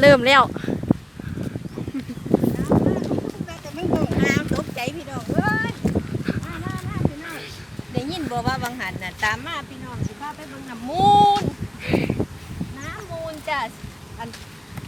เริ่มแล้วแต่มันบ่หามตกใจพี่น้องเอ้ยมามาพี่น้องได้ยินบ่ว่าบางหันน่ะตามมาพี่น้องสิพาไปเบิ่งน้ำมูลน้ำมูลจ้ะอัน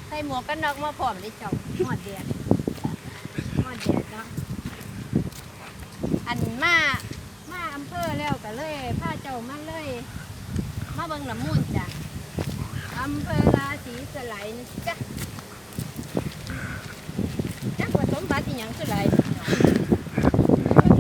ใส่หมวกกันน็อกมาพร้อมเลยเจ้าหอดแดดหอดแดดเนาะอันมามาอำเภอแล้วก็เลยพาเจ้ามาเลย มาเบิ่งน้ำมูลจ้ะอำเภอ ราศีสไลยนะจ๊ะจักว่าสมบัติอิหยังคือไร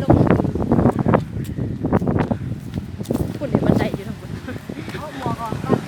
ลงคุณเดี๋ยวมันใจอยู่ทั้งหมดเอาหมวกออกก่อน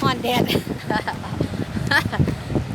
ฮ้อนแดด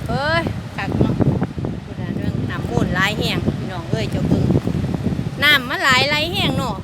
เอ้ยคักเนาะคุณน่ะเรื่องน้ำมูลหลายแห้งพี่น้องเอ้ยเจ้าเบิ่งน้ำมันหลายไหลายแห้งเนาะ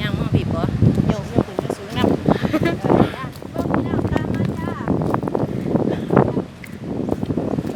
ย่างมาพี่บ่โยกโยกขึ้นมาสูงน้ำ จ้ะเบิ่งพี่น้องตามมาจ้า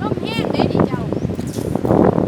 ลมแห้งเด้ดิเจ้า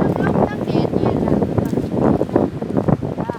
ทั้งลมทั้งแดดเนี่ยล่ะจ้า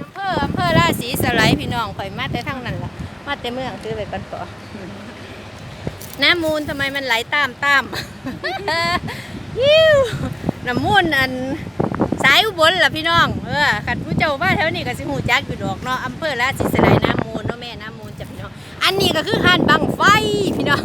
อำเภออำเภอ ราศีสไลยพี่น้องข่อยมาแต่ทั้งนั้นล่ะมาแต่เมืองซื้อไปกันต่อน้ำมูลทำไมมันไหลตามตามยิ้วน้ำมูลอันสายอุบลล่ะพี่น้อง เออขัดผู้เจ้าว่าแถวนี้ก็สิหูจักอยู่ดอกเนาะอำเภอราศีสไลยน้ำมูลเนาะแม่น้ำมูลจ้ะพี่น้อง อันนี้ก็คือหานบังไฟพี่น้อง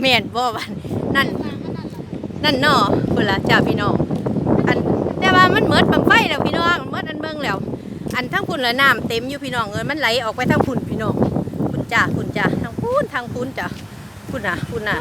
แม่นบ่วันนั่นนั่นเนาะพุ่นละจ้าพี่น้อง อันทั้งพุ่นละน้ำเต็มอยู่พี่น้องเอ้ยมันไหลออกไปทางพุ่นพี่น้องพุ่นจ้าพุ่นจ้าทางพุ่นทางพุ่นจ้าพุ่นน่ะพุ่นน่ะ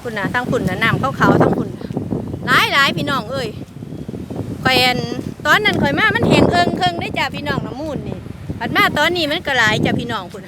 พุ่นน่ะทางพุ่นน่ะน้ำขาวๆทางพุ่นหลายหลายพี่น้องเอ้ยข่อยอันตอนนั้นข่อยมามันแหงเอิงเคิงได้จ้าพี่น้องน้ำมูลนี่อัดมาตอนนี้มันก็หลายจ้าพี่น้องพุ่น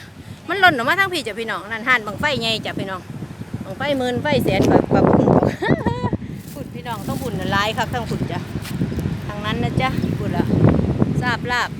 มันหล่นออกมาทางพี่จ้าพี่น้องนั่นห่านบังไฟใหญ่จ้าพี่น้องบังไฟหมื่นไฟแสนแบบแบบพุ่นพี่น้องต้องพุ่นน่ะหลายครับทั้งพุ่นจ้าทางนั้นนะจ้าพุ่นละ ทราบลาบ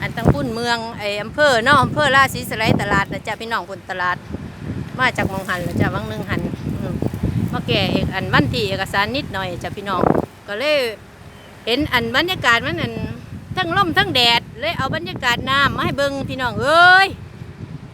อันตั้งพุ่นเมืองไออำเภอเนาะอำเภอราศีสไลตลาดนะจ้ะพี่น้องพุ่นตลาด มาจากมองหันแล้วจ้ะวังหนึงหันมาแก่เอกอันวันที่เอกสารนิดหน่อยจ้ะพี่น้องก็เลยเห็นอันบรรยากาศมันอันทั้งลมทั้งแดดเลยเอาบรรยากาศน้ำมาให้เบิ่งพี่น้องเอ้ย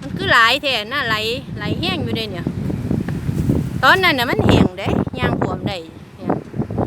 มันคือหลายแท้น่าไหลไหลแห้งอยู่เลยเนี่ยตอนนั้นน่ะมันแห้งเด้ย่างขวมได้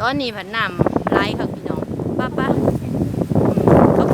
ตอนนี้ผันน้ำไหลครับพี่น้องป้าป้า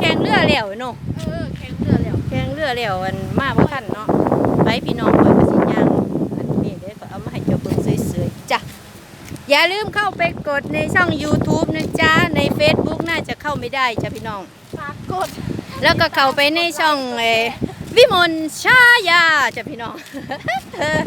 ขาแข่งเรือแล้วเนาะเออแข็งเรือแล้วแข่งเรือแล้วอันมาบ่ทันเนาะไปพี่น้องเปิดประสิย่างอันนี้เดี๋ยวก็เอามาให้เจ้าเบิ่งสวยๆจ้ะอย่าลืมเข้าไปกดในช่อง YouTube นะจ๊ะใน Facebook น่าจะเข้าไม่ได้จ้ะพี่น้องฝากกดแล้วก็เข้าไปในช่องเออวิมลชายาจ้ะพี่น้องเออ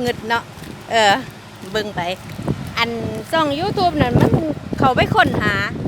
เงึดเนาะเออเบิ่งไป อันช่อง YouTube นั่นมันเข้าไปค้นหาอัน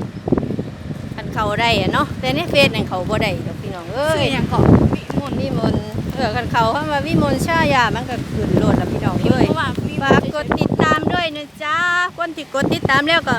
เข้าได้อะเนาะแต่ในเฟซนั่นเขาบ่ได้ดอกพี่น้องเอ้ซื้อยอย่างเกาะวิมลวิมลเออคันเขาเข้ามาวิมลชายามันก็ขึ้นโลดแล้วพี่น้องเอ้ยเพราะว่าวิฝากกดติดตามด้วยนะจ๊ะคนที่กดติดตามแล้วก็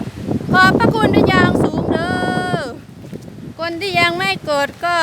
ขอบพระคุณเป็นอย่างสูงเด้อคนที่ยังไม่กดก็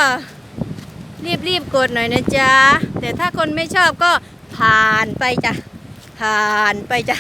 รีบรีบๆกดหน่อยนะจ๊ะแต่ถ้าคนไม่ชอบก็ผ่านไปจ้ะผ่านไปจ้ะ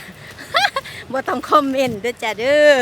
บ่ต้องคอมเมนต์เด้อจ้ะเด้อ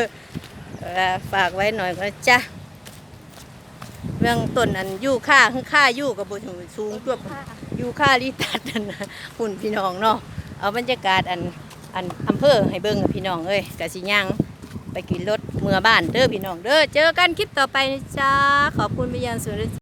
เออฝากไว้หน่อยก็จ้ะ เรื่องต้นอันยู่ค่าคือค่ายู่กับบนสูงตัวอยู่ค่าลิตัดนั่นนะหุ่นพี่น้องเนาะเอาบรรยากาศอันอันอำเภอให้เบิ่งพี่น้องเอ้ยกะสิย่างไปกินรถเมื่อบ้านเด้อพี่น้องเด้อเจอกันคลิปต่อไปนะจ้าขอบคุณพี่ยังสุร